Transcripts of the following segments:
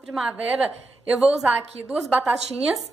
primavera, eu vou usar aqui duas batatinhas,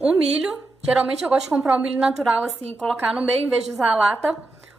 um milho, geralmente eu gosto de comprar o um milho natural assim, colocar no meio em vez de usar a lata,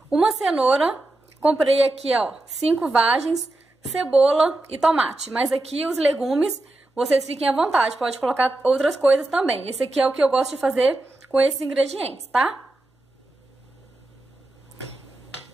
uma cenoura, comprei aqui ó, cinco vagens, cebola e tomate, mas aqui os legumes, vocês fiquem à vontade, pode colocar outras coisas também. Esse aqui é o que eu gosto de fazer com esses ingredientes, tá?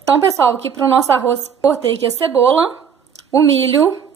Então, pessoal, aqui para o nosso arroz, cortei aqui a cebola, o milho,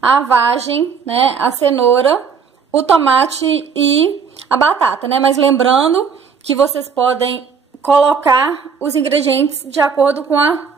a vagem, né, a cenoura, o tomate e a batata, né? Mas lembrando que vocês podem colocar os ingredientes de acordo com, a,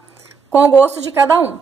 com o gosto de cada um.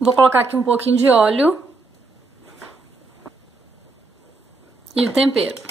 Vou colocar aqui um pouquinho de óleo e o tempero.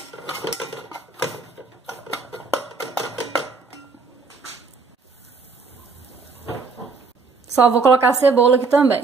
Só vou colocar a cebola aqui também.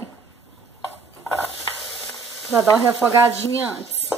Pra dar uma refogadinha antes.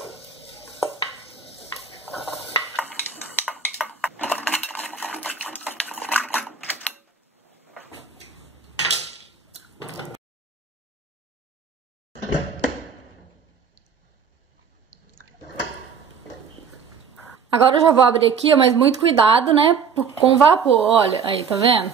Agora eu já vou abrir aqui, mas muito cuidado, né, com vapor. Olha, aí, tá vendo?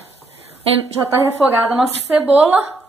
Já tá refogada a nossa cebola.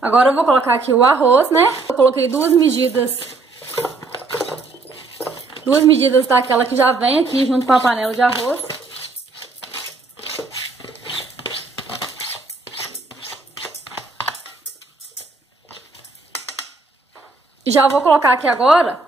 Agora eu vou colocar aqui o arroz, né? Eu coloquei duas medidas. Duas medidas daquela que já vem aqui junto com a panela de arroz. Já vou colocar aqui agora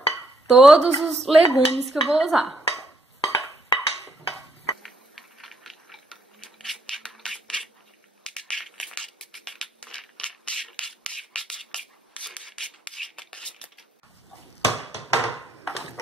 todos os legumes que eu vou usar.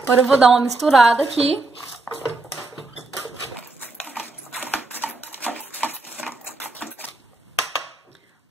Agora eu vou dar uma misturada aqui.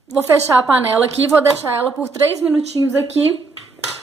Vou fechar a panela aqui, vou deixar ela por 3 minutinhos aqui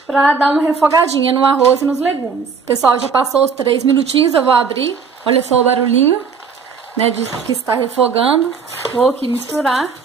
pra dar uma refogadinha no arroz e nos legumes. Pessoal, já passou os 3 minutinhos, eu vou abrir. Olha só o barulhinho, né, de que está refogando. Vou aqui misturar.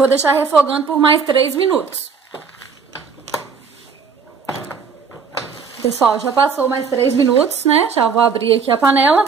Vou deixar refogando por mais 3 minutos. Pessoal, já passou mais 3 minutos, né? Já vou abrir aqui a panela.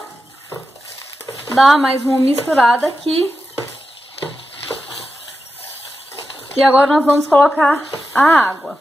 Dar mais uma misturada aqui. E agora nós vamos colocar a água.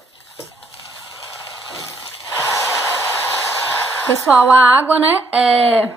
Pessoal, a água, né, é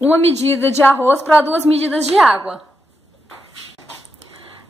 uma medida de arroz para duas medidas de água.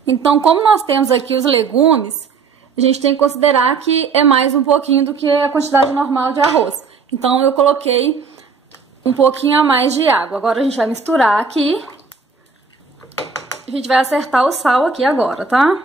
Então, como nós temos aqui os legumes, a gente tem que considerar que é mais um pouquinho do que a quantidade normal de arroz. Então, eu coloquei um pouquinho a mais de água. Agora, a gente vai misturar aqui. A gente vai acertar o sal aqui agora, tá?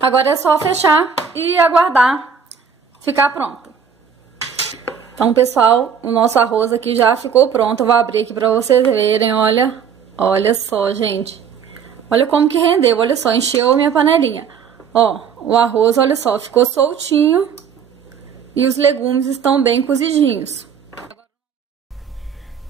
Agora é só fechar e aguardar ficar pronto. Então, pessoal, o nosso arroz aqui já ficou pronto. Eu vou abrir aqui pra vocês verem, olha. Olha só, gente. Olha como que rendeu, olha só, encheu minha panelinha. Ó, o arroz, olha só, ficou soltinho. E os legumes estão bem cozidinhos.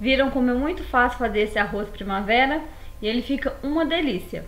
Viram como é muito fácil fazer esse arroz primavera? E ele fica uma delícia.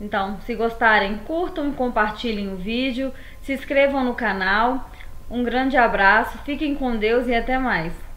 Então, se gostarem, curtam e compartilhem o vídeo. Se inscrevam no canal. Um grande abraço, fiquem com Deus e até mais.